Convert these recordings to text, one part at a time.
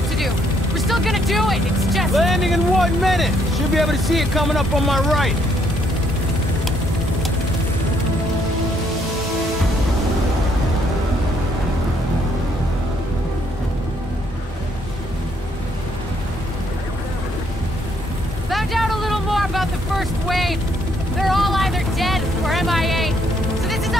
job to do. We're still gonna do it. It's just... Landing in one minute. Should be able to see it coming up on my right.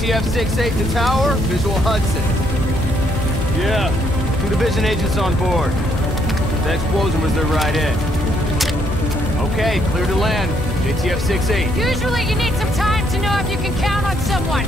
ATF-68 to tower, visual Hudson. Yeah. Two division agents on board. The explosion was their right in. Okay, clear to land. JTF-68. Usually you need some time to know if you can count on someone.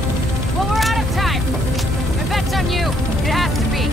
Well, we're out of time. My bet's on you. It has to be.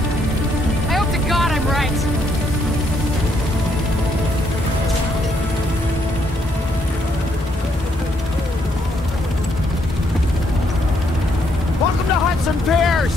I hope to God I'm right. Piers!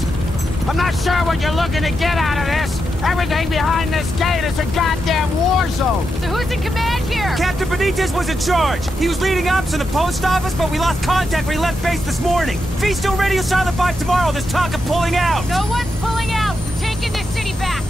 I'm not sure what you're looking to get out of this. Everything behind this gate is a goddamn war zone. So who's in command here? Captain Benitez was in charge. He was leading ops in the post office, but we lost contact when he left base this morning. Still radio silent by tomorrow, there's talk of pulling out. No one's pulling out. We're taking this city back.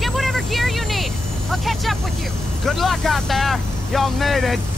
Get whatever gear you need. I'll catch up with you. Good luck out there. You'll need it.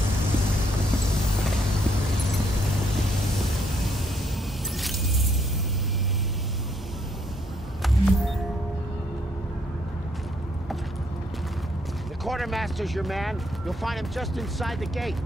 Quartermaster's your man. You'll find him just inside the gate.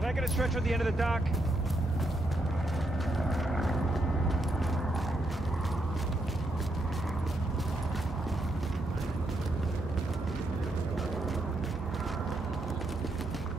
Can I get a stretcher at the end of the dock?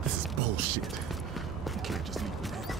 This is bullshit. You can't just leave him there.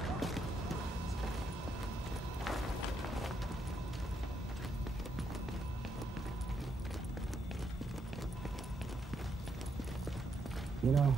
You know,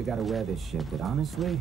We gotta wear this shit, but honestly,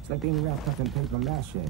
it's like being wrapped up in paper mache.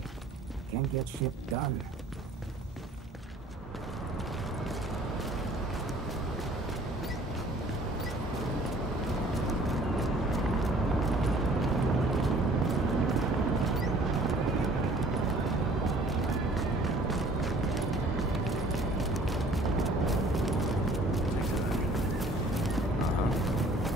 Can't get shit done.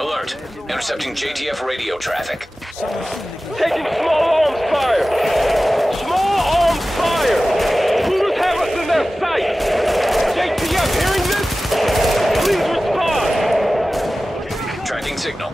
Alert. Intercepting JTF radio traffic. Taking small arms fire! Small arms fire! Hooters have us in their sights! JTF hearing this? Please respond! Tracking signal.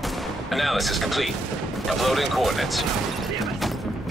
Analysis complete. Uploading coordinates. Go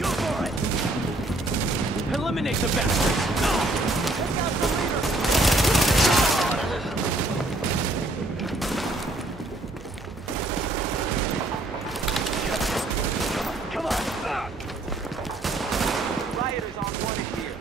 for it! Eliminate the bastards! Rioters on one here.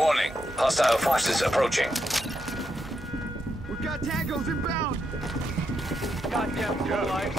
Warning. Hostile approaching. We've got tangos inbound! Goddamn full life.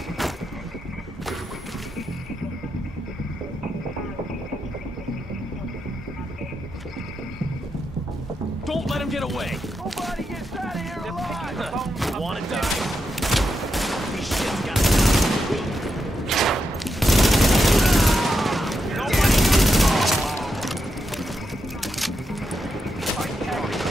Don't let him get away! Nobody gets out of here alive! Wanna die? These shit's got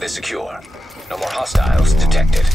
Target is secure. No more hostiles detected.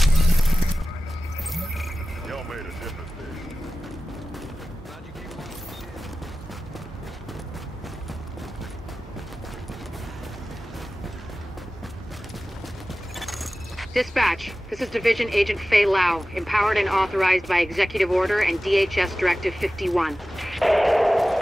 Y'all made a difference there. Dispatch, this is Division Agent Faye Lau, empowered and authorized by Executive Order and DHS Directive 51.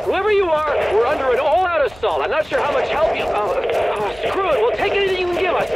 Whoever you are, we're under an all-out assault. I'm not sure how much help you... Oh, oh, screw it. We'll take anything you can give us.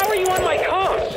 How are you on my comms?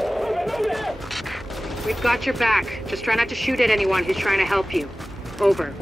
We've got your back. Just try not to shoot at anyone who's trying to help you. Over.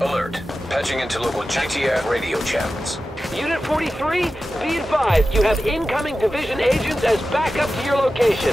Alert. Patching into local JTF radio channels. Unit 43, be advised, you have incoming division agents as backup to your location.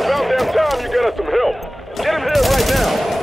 About damn time you get us some help. Get him here right now.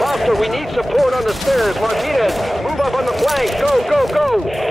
Foster, we need support on the stairs. Martinez, move up on the flank. Go, go, go.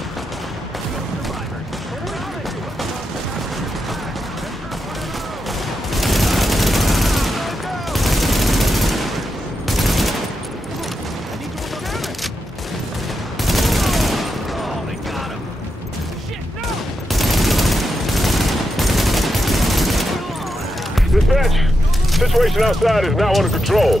Situation outside is now under control.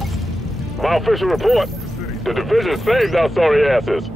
My official report, the division saved our sorry asses.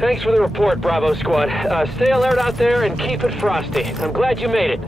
Thanks for the report, Bravo Squad. Uh, stay alert out there and keep it frosty. I'm glad you made it.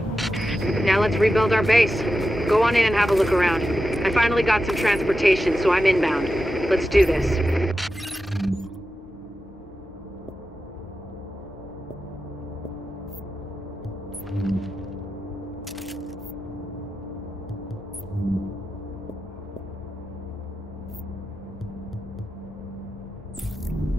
Now let's rebuild our base. Go on in and have a look around. I finally got some transportation, so I'm inbound. Let's do this.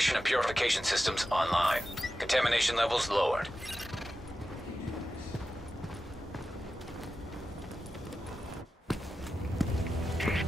Air ventilation and purification systems online. Contamination levels lowered.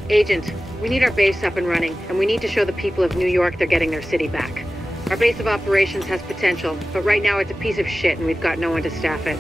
Agent, we need our base up and running, and we need to show the people of New York they're getting their city back. Our base of operations has potential, but right now it's a piece of shit and we've got no one to staff it.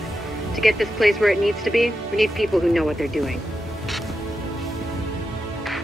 To get this place where it needs to be, we need people who know what they're doing.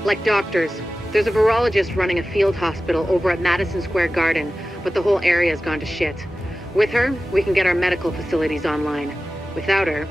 Like doctors. There's a virologist running a field hospital over at Madison Square Garden, but the whole area's gone to shit. With her, we can get our medical facilities online. Without her,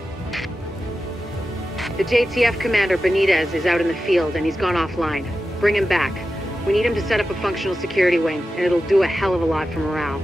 the JTF commander Benitez is out in the field and he's gone offline. Bring him back. We need him to set up a functional security wing, and it'll do a hell of a lot for morale.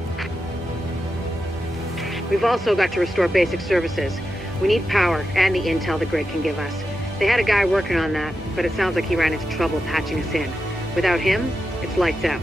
We've also got to restore basic services. We need power and the intel the grid can give us. They had a guy working on that, but it sounds like he ran into trouble patching us in. Without him, it's lights out.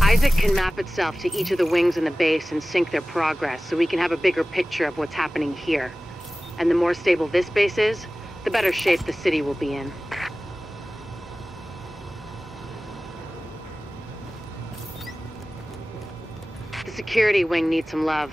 ISAC can map itself to each of the wings in the base and sync their progress so we can have a bigger picture of what's happening here. And the more stable this base is, the better shape the city will be in. The security wing needs some love.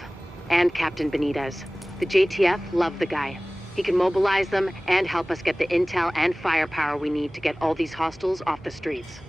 And Captain Benitez. The JTF love the guy. He can mobilize them and help us get the intel and firepower we need to get all these hostiles off the streets.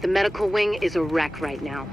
The medical wing is a wreck right now.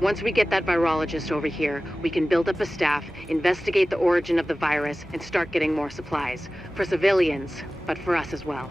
Once we get that virologist over here, we can build up a staff, investigate the origin of the virus, and start getting more supplies. For civilians, but for us as well.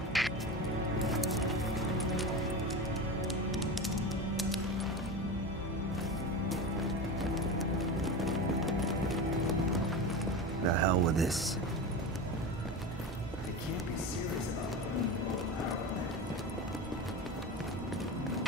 The hell with this.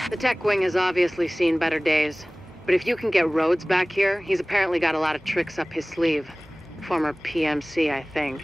The tech wing has obviously seen better days. But if you can get Rhodes back here, he's apparently got a lot of tricks up his sleeve. Former PMC, I think.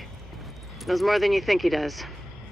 Knows more than you think he does.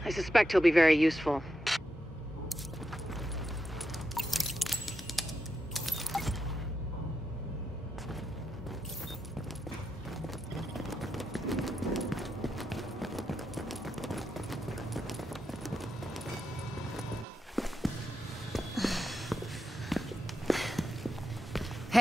I suspect he'll be very useful.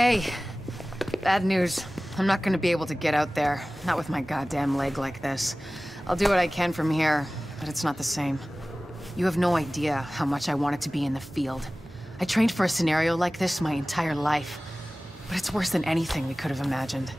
Hey, bad news. I'm not gonna be able to get out there. Not with my goddamn leg like this. I'll do what I can from here, but it's not the same. You have no idea how much I wanted to be in the field. I trained for a scenario like this my entire life. But it's worse than anything we could have imagined.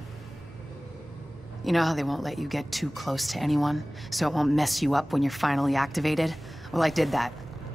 You know how they won't let you get too close to anyone, so it won't mess you up when you're finally activated? Well, I did that,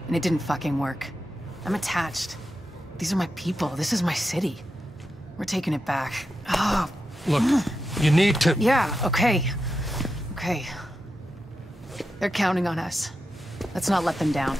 and it didn't fucking work. I'm attached. These are my people. This is my city. We're taking it back. Oh, Look, you need to... yeah, okay. Okay. They're counting on us. Let's not let them down.